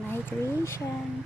Migration.